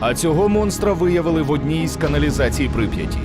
А цього монстра виявили в одній з каналізацій Прип'яті.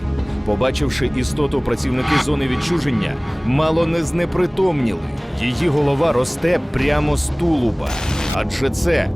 Побачивши істоту, працівники зони відчуження мало не знепритомніли. Її голова росте прямо з тулуба. Адже це.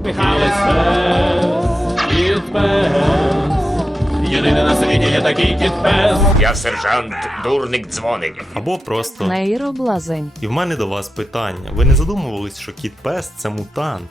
Єдиний на світі є такий кіт пес. Я сержант дурник дзвоник. Або просто. Нейроблазень. І в мене до вас питання: ви не задумувались, що кіт пес це мутант?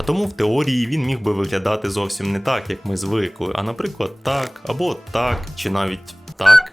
А тому в теорії він міг би виглядати зовсім не так, як ми звикли, а наприклад, так, або так, чи навіть так.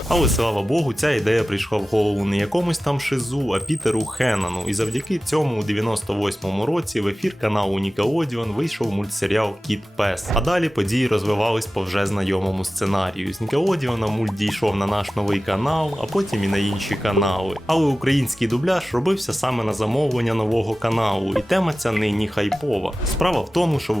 Але слава Богу, ця ідея прийшла в голову не якомусь там шизу, а Пітеру Хенану. І завдяки цьому у 98-му році в ефір каналу Nickelodeon вийшов мультсеріал Кіт Пес. А далі події розвивались по вже знайомому сценарію. З Nickelodeon мульт дійшов на наш новий канал, а потім і на інші канали. Але український дубляж робився саме на замовлення нового каналу, і тема ця нині хайпова. Справа в тому, що в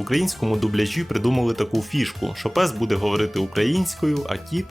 українському дубляжі придумали таку фішку, що пес буде говорити українською, а кіт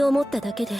一度交わりを持っただけで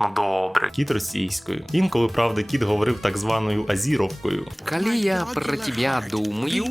Ну добре, кіт російською. Інколи, правда, кіт говорив так званою азіровкою. Коли я про тебя думаю,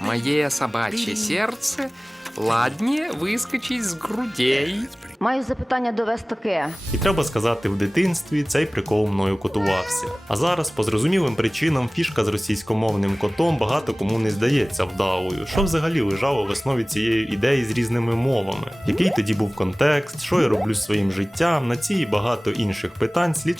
моє собачье серце ладнее выскочить з грудей. Маю запитання до таке. І треба сказати, в дитинстві цей прикол мною котувався. А зараз, по зрозумілим причинам, фішка з російськомовним котом багато кому не здається вдалою. Що взагалі лежало в основі цієї ідеї з різними мовами? Який тоді був контекст, що я роблю своїм життям? На ці і багато інших питань слід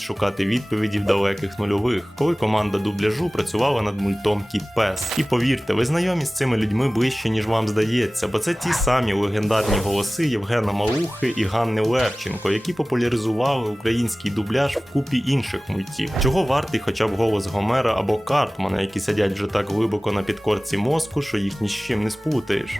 шукати відповіді в далеких нульових, коли команда дубляжу працювала над мультом Кіт Пес. І повірте, ви знайомі з цими людьми ближче, ніж вам здається, бо це ті самі легендарні голоси Євгена Малухи і Ганни Левченко, які популяризували український дубляж в купі інших мультів. Чого вартий хоча б голос Гомера або Картмана, які сидять вже так глибоко на підкорці мозку, що їх ні з чим не спутаєш.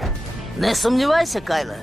Не сумнівайся, Кайле.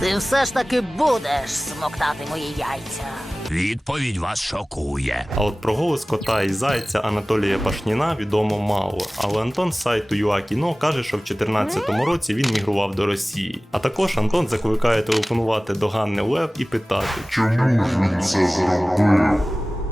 Ти все ж таки будеш смоктати мої яйця. Відповідь вас шокує. А от про голос кота і зайця Анатолія Пашніна відомо мало. Але Антон з сайту ЮАКіно каже, що в 2014 році він мігрував до Росії. А також Антон закликає телефонувати до Ганни Лев і питати, чому ж він це зробив?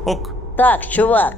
Ок, Так, чувак.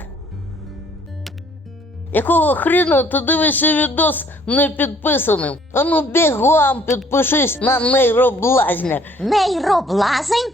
Якого хріна ти дивишся відос непідписаним? Ану бігом підпишись на нейроблазня. Нейроблазень?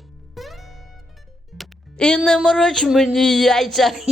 І не мороч мені яйця.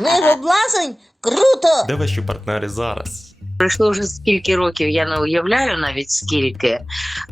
Нейроблазень? Круто! де ваші партнери зараз? Пройшло вже скільки років, я не уявляю навіть скільки.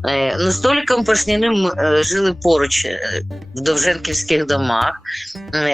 Е, з Толіком Пашняним е, жили поруч е, в Довженківських домах.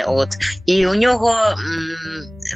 От. І у нього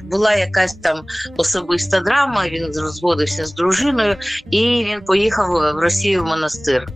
була якась там особиста драма, він розводився з дружиною, і він поїхав в Росію в монастир.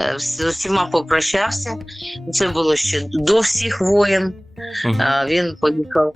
Е, З усіма попрощався. Це було ще до всіх воєн. Uh -huh. Він поїхав.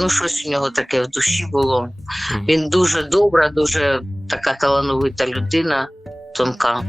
Ну, щось у нього таке в душі було. Мгм. Він дуже добра, дуже така талановита людина, тонка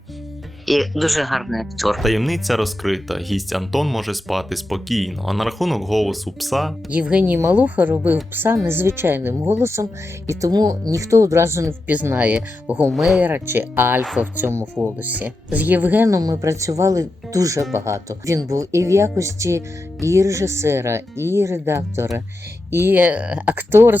і дуже гарний актор. Таємниця розкрита. Гість Антон може спати спокійно. А на рахунок голосу пса Євгеній Малуха робив пса незвичайним голосом, і тому ніхто одразу не впізнає Гомера чи Альфа в цьому голосі. З Євгеном ми працювали дуже багато. Він був і в якості і режисера, і редактора, і е, актор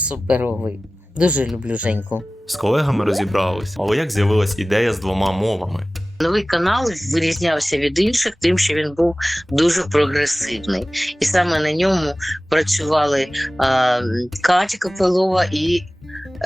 суперовий. Дуже люблю Женьку. з колегами розібрались. Але як з'явилась ідея з двома мовами? Новий канал вирізнявся від інших, тим, що він був дуже прогресивний. І саме на ньому працювали а, Катя Копилова і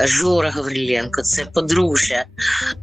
Жора Гавріленко. Це подружжя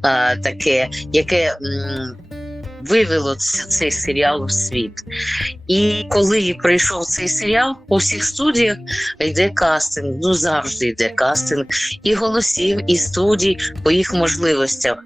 а, таке, яке. м, Вивело цей серіал в світ. І коли прийшов цей серіал, по всіх студіях йде кастинг. Ну завжди йде кастинг і голосів, і студій по їх можливостях.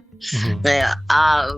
Е, А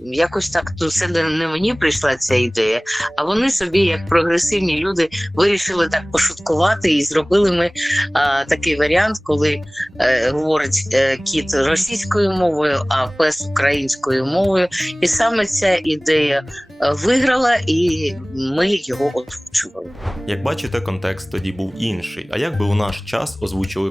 якось так то це не не мені прийшла ця ідея. А вони собі, як прогресивні люди, вирішили так пошуткувати і зробили ми а, такий варіант, коли е, говорить е, кіт російською мовою, а пес українською мовою. І саме ця ідея е, виграла, і ми його озвучували. Як бачите, контекст тоді був інший. А як би у наш час озвучили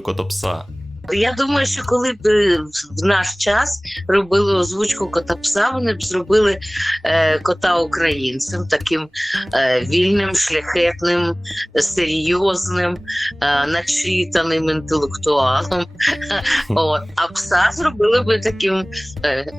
котопса? Я думаю, що коли б е, в наш час робили озвучку кота пса, вони б зробили е, кота українцем, таким е, вільним, шляхетним, серйозним, е, начитаним інтелектуалом. От. А пса зробили б таким, е,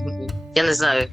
я не знаю,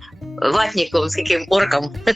ватником, з яким орком.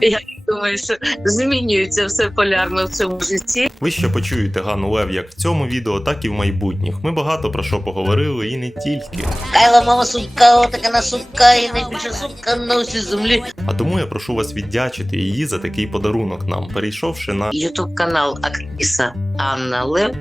Я думаю, що змінюється все полярно в цьому житті. Ви ще почуєте Ганну Лев як в цьому відео, так і в майбутніх. Ми багато про що поговорили і не тільки. Кайла мама сутка, отака на сутка, і найбільша сутка на усій землі. А тому я прошу вас віддячити її за такий подарунок нам, перейшовши на Ютуб канал актриса Анна Лев.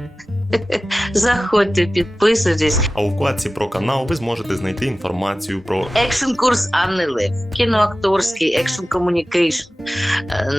Заходьте, підписуйтесь. а у вкладці про канал ви зможете знайти інформацію про Екшн курс Анни Лев, кіноакторський, екшн комунікейшн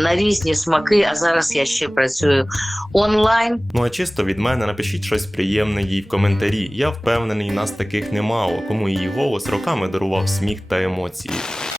на різні смаки. А зараз я ще працюю онлайн. Ну а чисто від мене напишіть щось приємне їй в коментарі. Я впевнений, нас таких немало, кому її голос роками дарував сміх та емоції.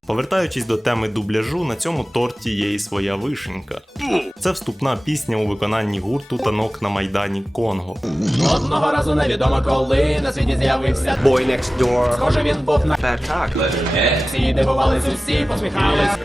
Повертаючись до теми дубляжу, на цьому торті є і своя вишенька. Це вступна пісня у виконанні гурту танок на майдані Конго. Одного разу невідомо коли на світі з'явився Boy Next Door. Схоже, він був на спектаклі. Всі дивувались, усі посміхались.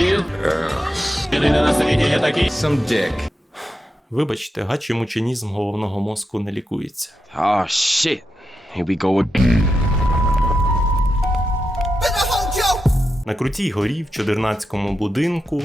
І... На світі є такий. Some dick. Вибачте, гачий мученізм головного мозку не лікується. Oh shit. Here we go again. На крутій горі в чудернацькому будинку.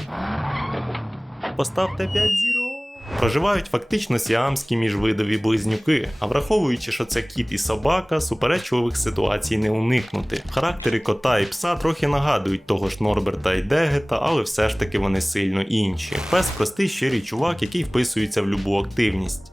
Поставте 5 зірок. Проживають фактично сіамські міжвидові близнюки, а враховуючи, що це кіт і собака, суперечливих ситуацій не уникнути. Характери кота і пса трохи нагадують того ж Норберта і Дегета, але все ж таки вони сильно інші. Пес простий щирий чувак, який вписується в любу активність.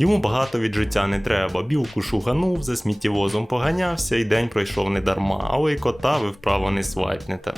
Йому багато від життя не треба. Білку шуганув, за сміттєвозом поганявся, і день пройшов не дарма, але й кота ви вправо не свайпнете.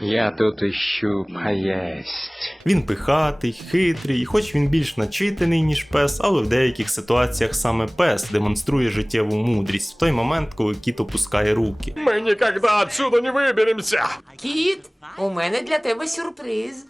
Я тут іщу поесть. Він пихатий, хитрий, і хоч він більш начитаний, ніж пес, але в деяких ситуаціях саме пес демонструє життєву мудрість в той момент, коли кіт опускає руки. Ми ніколи відсюди не виберемося. Кіт, у мене для тебе сюрприз.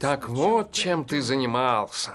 Так вот, чем ты занимался.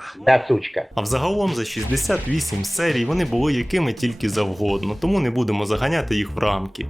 А взагалом за 68 серій вони були якими тільки завгодно, тому не будемо заганяти їх в рамки.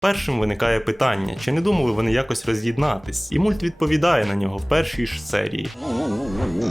Першим виникає питання, чи не думали вони якось роз'єднатись, і мульт відповідає на нього в першій ж серії.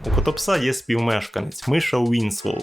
У Котопса є співмешканець Миша Уінслоу.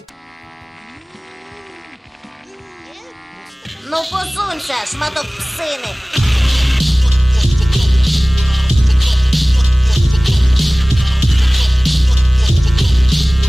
Ну посунься, шматок псини.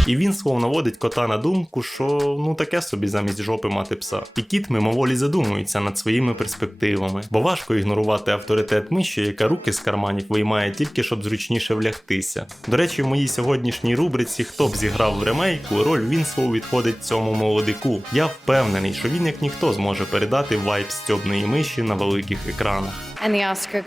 І він слово наводить кота на думку, що ну таке собі замість жопи мати пса. І кіт мимоволі задумується над своїми перспективами, бо важко ігнорувати авторитет миші, яка руки з карманів виймає тільки щоб зручніше влягтися. До речі, в моїй сьогоднішній рубриці Хто б зіграв в ремейку, роль Вінслоу відходить цьому молодику. Я впевнений, що він як ніхто зможе передати вайб стьобної миші на великих екранах. And the Oscar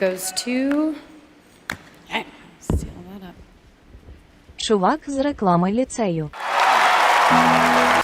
goes to... Чувак з реклами ліцею.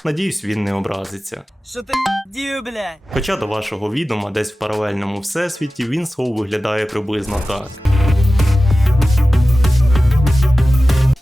Надіюсь, він не образиться. Що ти дію, бля? Хоча до вашого відома, десь в паралельному всесвіті він свого виглядає приблизно так.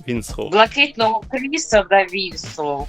Вінслоу. Блакитного кріса да Вільсов.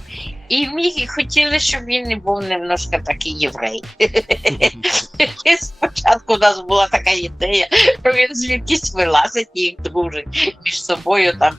І і хотіли, щоб він не був немножко такий єврей. Спочатку у нас була така ідея, що він звідкись вилазить і їх дружить між собою там.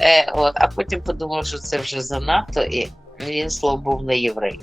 Е, от, а потім подумав, що це вже занадто, і він слов був не єврей.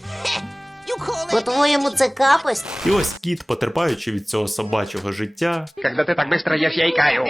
По-твоєму, це капость? І ось кіт, потерпаючи від цього собачого життя, Когда ти так быстро ешь, я икаю.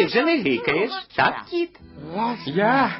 Ти вже не гикаєш, так, кіт? Я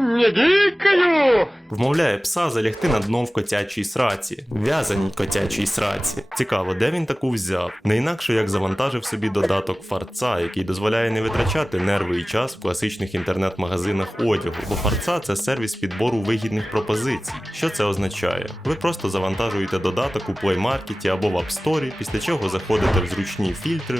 не гикаю. Вмовляє пса залягти на дно в котячій сраці, в'язаній котячій сраці. Цікаво, де він таку взяв? Не інакше як завантажив собі додаток фарца, який дозволяє не витрачати нерви і час в класичних інтернет-магазинах одягу, бо фарца це сервіс підбору вигідних пропозицій. Що це означає? Ви просто завантажуєте додаток у Play Market або в App Store, після чого заходите в зручні фільтри,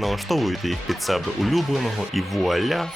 налаштовуєте їх під себе улюбленого і вуаля.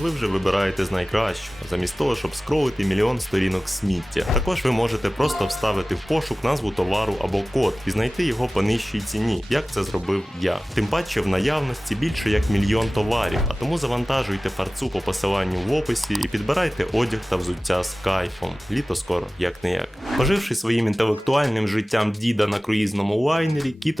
Ви вже вибираєте з найкращого, замість того, щоб скролити мільйон сторінок сміття. Також ви можете просто вставити в пошук назву товару або код і знайти його по нижчій ціні, як це зробив я. Тим паче в наявності більше як мільйон товарів, а тому завантажуйте фарцу по посиланню в описі і підбирайте одяг та взуття з кайфом. Літо скоро, як не як. Поживши своїм інтелектуальним життям діда на круїзному лайнері, кіт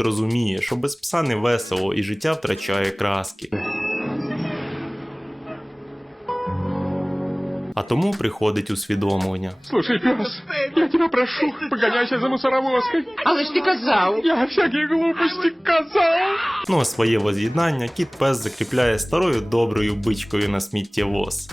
розуміє, що без пса не весело і життя втрачає краски. А тому приходить усвідомлення. Слушай, пес, я тебя прошу, погоняйся за мусоровозкой. Але ж ти казав. Я всякие глупости казал. Ну а своє воз'єднання кіт пес закріпляє старою доброю бичкою на сміттєвоз.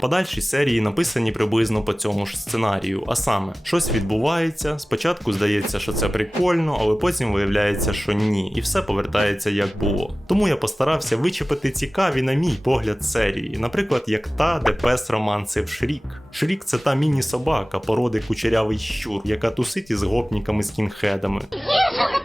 Подальші серії написані приблизно по цьому ж сценарію, а саме, щось відбувається, спочатку здається, що це прикольно, але потім виявляється, що ні, і все повертається як було. Тому я постарався вичепити цікаві, на мій погляд, серії, наприклад, як та, де пес романсив Шрік. Шрік це та міні-собака породи кучерявий щур, яка тусить із гопніками з кінхедами.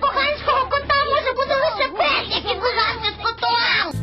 Поганського кота може бути лише пес, який зливався з котом.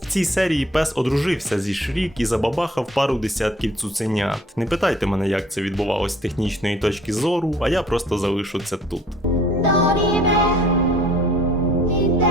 В цій серії пес одружився зі Шрік і забабахав пару десятків цуценят. Не питайте мене, як це відбувалось з технічної точки зору, а я просто залишу це тут. Кіт,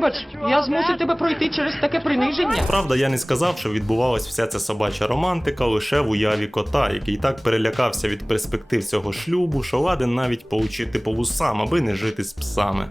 вибач, я змусив тебе пройти через таке приниження. Правда, я не сказав, що відбувалась вся ця собача романтика лише в уяві кота, який так перелякався від перспектив цього шлюбу, що ладен навіть поучити по вусам, аби не жити з псами.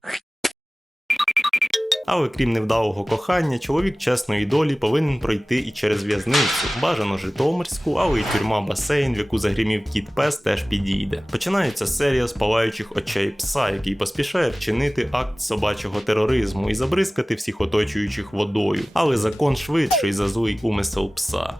Але крім невдалого кохання, чоловік чесної долі повинен пройти і через в'язницю, бажано Житомирську, але й тюрма басейн, в яку загримів кіт пес, теж підійде. Починається серія з палаючих очей пса, який поспішає вчинити акт собачого тероризму і забризкати всіх оточуючих водою. Але закон швидший за злий умисел пса.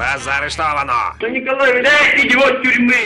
Вас заарештовано!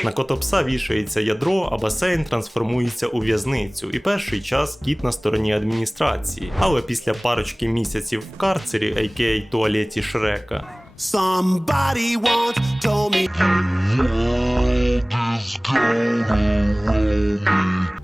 На котопса вішається ядро, а басейн трансформується у в'язницю, і перший час кіт на стороні адміністрації. Але після парочки місяців в карцері, а.к.а. туалеті Шрека, Somebody once told me.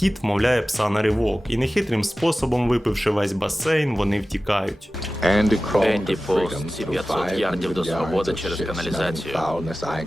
Кіт вмовляє пса на ривок, і нехитрим способом, випивши весь басейн, вони втікають. Енді Пост, ці 500 ярдів до свободи через каналізацію.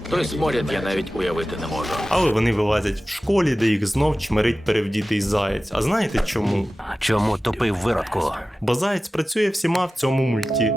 Той сморід я навіть уявити не можу. Але вони вилазять в школі, де їх знов чмирить перевдітий заєць. А знаєте чому? Чому тупив виродку? Бо заєць працює всіма в цьому мульті.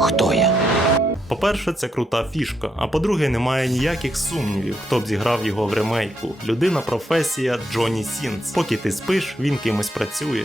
Хто я? По-перше, це крута фішка, а по-друге, немає ніяких сумнівів, хто б зіграв його в ремейку. Людина професія Джонні Сінц. Поки ти спиш, він кимось працює.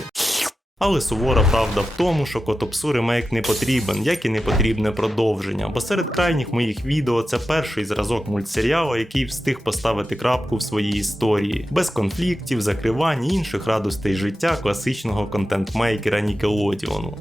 Але сувора правда в тому, що Котопсу ремейк не потрібен, як і не потрібне продовження, бо серед крайніх моїх відео це перший зразок мультсеріалу, який встиг поставити крапку в своїй історії, без конфліктів, закривань і інших радостей життя класичного контент-мейкера Нікелодіону.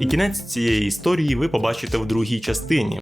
І кінець цієї історії ви побачите в другій частині.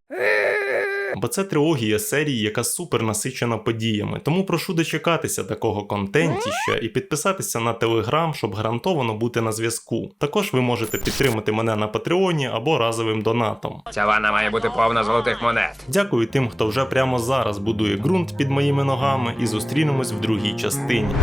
Бо це трилогія серії, яка супер насичена подіями. Тому прошу дочекатися такого контентіща і підписатися на телеграм, щоб гарантовано бути на зв'язку. Також ви можете підтримати мене на Патреоні або разовим донатом. Ця ванна має бути повна золотих монет. Дякую тим, хто вже прямо зараз будує ґрунт під моїми ногами, і зустрінемось в другій частині.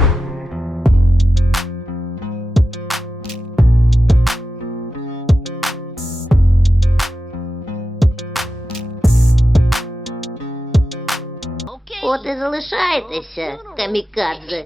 Залишайтеся, камікадзе.